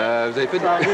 Euh, vous avez fait... C'est arrivé.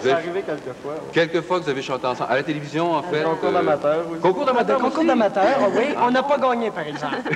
C'est avez- arrivé quelquefois. oui. Quelques fois que vous avez chanté ensemble. À la télévision, en fait. Concours euh, d'amateur, oui. Concours d'amateur concours d'amateur, oh oui, on n'a pas gagné, par exemple.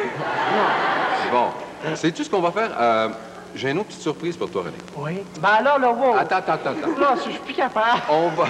Bon. Sais-tu ce qu'on va faire? Euh, J'ai une autre petite surprise pour toi, René. Oui. Ben alors, le wow. Attends, attends, attends. attends. Là, je suis plus capable. On va,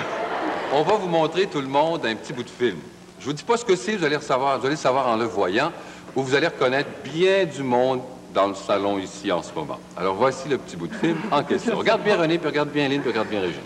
on va vous montrer tout le monde un petit bout de film. Je vous dis pas ce que c'est, vous allez le savoir, vous allez le savoir en le voyant, ou vous allez reconnaître bien du monde dans le salon ici en ce moment. Alors voici le petit bout de film en question. Regarde bien René, puis regarde bien Lynn, puis regarde bien Régis.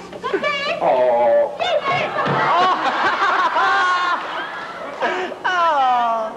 Ah!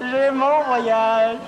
J'ai mon voyage.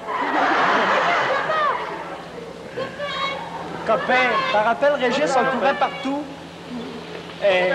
Copain, t'en rappelles, Régis, on courait partout. Et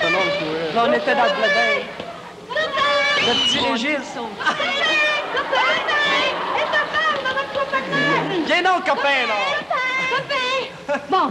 courir. là, on était dans le bledin. Le petit Régis. Donc, copain, là. Bon,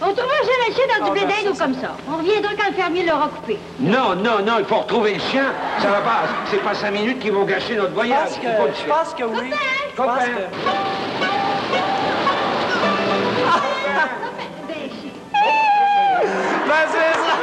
on trouvera jamais chien dans du blé d'Inde ou comme ça. On reviendra quand le fermier l'aura coupé. Non, non, non, il faut retrouver le chien. Ça va pas. C'est pas cinq minutes qui vont gâcher notre Je voyage. pense faut le que, je pense que oui. Je pense Copain. que... Ben, c'est ça.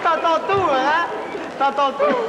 C'est à ton tour, hein? C'est à ton tour.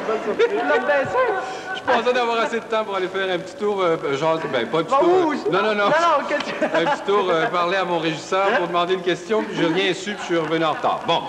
Je pensais d'avoir assez de temps pour aller faire un petit tour, euh, genre, ben pas un petit Va tour. euh, non, non, non. Non. Un petit tour, euh, parler à mon régisseur pour demander une question, puis j'ai rien su, puis je suis revenu en retard. Bon.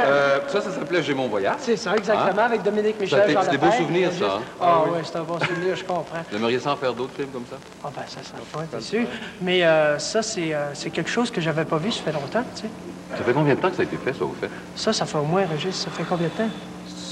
Euh, ça, ça s'appelait J'ai mon voyage. C'est ça, exactement, avec Dominique Michel. c'est des beaux souvenirs, ça, hein? Ah oui, c'est un bon souvenir, je comprends. Vous aimeriez ça en faire d'autres films comme ça? Ah ben ça serait fun, c'est sûr. Mais euh, ça, c'est euh, quelque chose que j'avais pas vu, ça fait longtemps, tu sais. Ça fait combien de temps que ça a été fait, ça, au fait? Ça, ça fait au moins, Régis, ça fait combien de temps?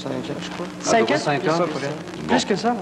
Cinq ans, je crois. Cinq peu ans? cinq Plus ans, ça, plus que ça, hein?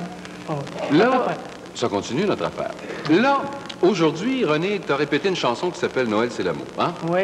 Ah ouais. Là, ça continue notre affaire. Là, aujourd'hui, René, t'as répété une chanson qui s'appelle Noël, c'est l'amour, hein? Oui.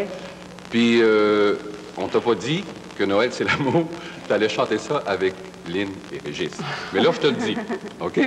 Puis, euh, on t'a pas dit que Noël, c'est l'amour. T'allais chanter ça avec Lynn et Régis. Mais là, je te le dis, OK?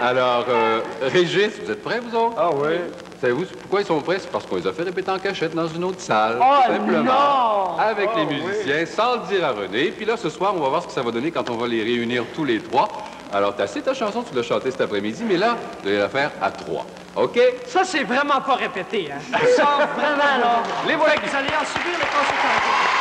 Alors, euh, Régis, vous êtes prêts, vous autres? Ah oui. Savez-vous pourquoi ils sont prêts? C'est parce qu'on les a fait répéter en cachette dans une autre salle. Oh, simplement. non! Avec les oui. musiciens, sans le dire à René. Puis là, ce soir, on va voir ce que ça va donner quand on va les réunir tous les trois. Alors, t'as assez ta chanson, tu l'as chantée cet après-midi, mais là, vous allez la faire à trois. OK? Ça, c'est vraiment pas répété, hein? Ça, vraiment, là. Les voilà vous allez en subir les conséquences.